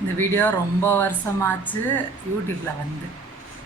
இந்த வீடியோ ரொம்ப வருஷமாச்சு யூடியூப்பில் வந்து.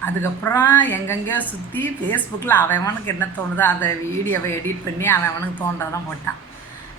அதுக்கப்புறம் எங்கெங்கேயோ சுற்றி ஃபேஸ்புக்கில் அவனுக்கு என்ன தோணுதோ அந்த வீடியோவை எடிட் பண்ணி அவன் அவனுக்கு தோன்றதெல்லாம் போட்டான்.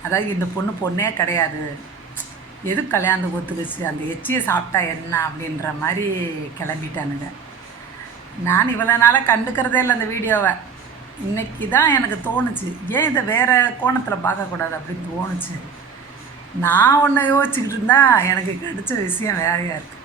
அதாவது இந்த பொண்ணு பொண்ணே கிடையாது. எது கல்யாணத்துக்கு ஒத்துக்குச்சு அந்த எச்சியை சாப்பிட்டா என்ன அப்படின்ற மாதிரி கிளம்பிட்டானுங்க. நான் இவ்வளோ நாளாக கண்டுக்கிறதே இல்லை அந்த வீடியோவை இன்றைக்கி தான் எனக்கு தோணுச்சு. ஏன் இதை வேறு கோணத்தில் பார்க்கக்கூடாது அப்படின்னு தோணுச்சு. நான் ஒன்று யோசிச்சுக்கிட்டு இருந்தா எனக்கு கிடைச்ச விஷயம் வேறையாக இருக்கு?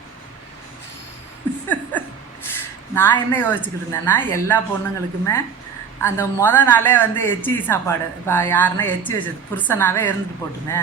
நான் என்ன யோசிச்சுக்கிட்டு இருந்தேன்னா எல்லா பொண்ணுங்களுக்குமே அந்த முத நாளே வந்து எச்சி சாப்பாடு. இப்போ யாருன்னா எச்சி வச்சது புருஷனாகவே இருந்துட்டு போட்டுமே.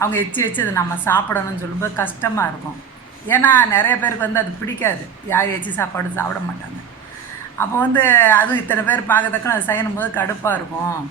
அவங்க எச்சி வச்சு அதை நம்ம சாப்பிடணும்னு சொல்லும்போது கஷ்டமாக இருக்கும். ஏன்னா நிறைய பேருக்கு வந்து அது பிடிக்காது. யார் எச்சி சாப்பாடு சாப்பிட மாட்டாங்க. அப்போ வந்து அதுவும் இத்தனை பேர் பார்க்கறதுக்கு அது செய்யணும் போது கடுப்பாக இருக்கும்.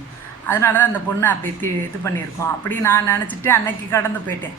அதனால தான் அந்த பொண்ணு அப்படி இது பண்ணியிருக்கோம். அப்படி நான் நினச்சிட்டு அன்னைக்கு கடந்து போயிட்டேன்.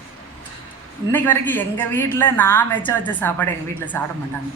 இன்றைக்கி வரைக்கும் எங்கள் வீட்டில் நான் மிச்சம் வச்ச சாப்பாடு எங்கள் வீட்டில் சாப்பிட மாட்டாங்க.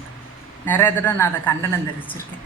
நிறைய தடவை நான் அதை கண்டனம் தெரிவிச்சிருக்கேன்.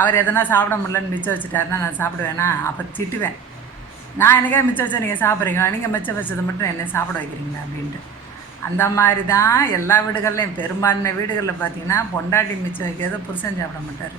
அவர் எதனா சாப்பிட முடியலன்னு மிச்சம் வச்சுட்டாருன்னா நான் சாப்பிடுவேனா? அப்போ திட்டுவேன். நான் எனக்கே மிச்சம் வச்சா நீங்கள் சாப்பிட்றீங்களா? நீங்கள் மிச்சம் வச்சதை மட்டும் என்னை சாப்பிட வைக்கிறீங்களா? அப்படின்ட்டு. அந்த மாதிரி தான் எல்லா வீடுகள்லையும் பெரும்பான்மை வீடுகளில் பார்த்தீங்கன்னா பொண்டாட்டி மிச்சம் வைக்கிறத புருஷன் சாப்பிட மாட்டார்.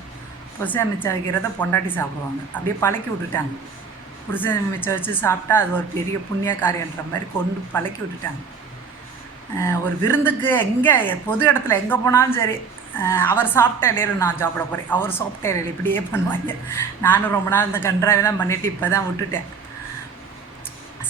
புருஷன் மிச்சம் வைக்கிறத பொண்டாட்டி சாப்பிடுவாங்க. அப்படியே பழக்கி விட்டுட்டாங்க. புருஷன் மிச்சம் வச்சு சாப்பிட்டா அது ஒரு பெரிய புண்ணிய காரியன்ற மாதிரி கொண்டு பழக்கி விட்டுட்டாங்க. ஒரு விருந்துக்கு எங்கே பொது இடத்துல எங்கே போனாலும் சரி அவர் சாப்பிட்ட இடையில நான் சாப்பிட போகிறேன் அவர் சாப்பிட்ட இடையில இப்படியே பண்ணுவாங்க. நானும் ரொம்ப நாள் இந்த கன்றாவெல்லாம் பண்ணிவிட்டு இப்போ தான் விட்டுட்டேன்.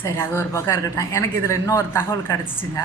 சரி அது ஒரு பக்கம் இருக்கட்டும். எனக்கு இதில் இன்னொரு தகவல் கிடச்சிச்சுங்க.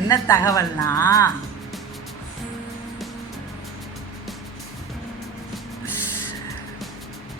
என்ன தகவல்னால்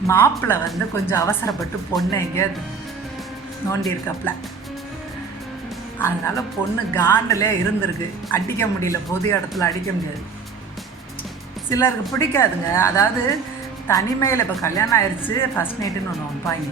மாப்பிள்ளை வந்து கொஞ்சம் அவசரப்பட்டு பொண்ணை எங்கேயாவது நோண்டி இருக்காப்புல அதனால் பொண்ணு காண்டிலே இருந்திருக்கு. அடிக்க முடியல பொது இடத்துல அடிக்க முடியாது. சிலருக்கு பிடிக்காதுங்க. அதாவது தனிமையில் இப்போ கல்யாணம் ஆயிடுச்சு ஃபஸ்ட் நைட்டுன்னு ஒன்று வைப்பாங்க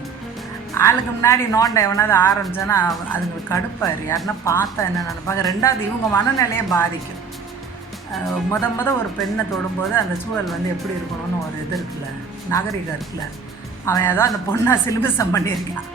ஆளுக்கு முன்னாடி நோண்ட எவனாவது ஆரம்பிச்சோன்னா அதுங்களுக்கு கடுப்பார் யாருன்னா பார்த்தா என்ன நினைப்பாங்க? ரெண்டாவது இவங்க மனநிலையை பாதிக்கும். முத முத ஒரு பெண்ணை தொடும்போது அந்த சூழல் வந்து எப்படி இருக்கணும்னு ஒரு இது இருக்குல்ல நாகரிகம் இருக்குல்ல. அவன் ஏதோ அந்த பொண்ணை சிலுமிசம் பண்ணியிருக்கான்.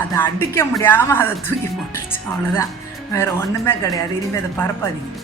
அதை அடிக்க முடியாமல் அதை தூக்கி போட்டுருச்சு. அவ்வளோதான் வேறு ஒன்றுமே கிடையாது. இனிமேல் அதை பரப்பாதீங்க.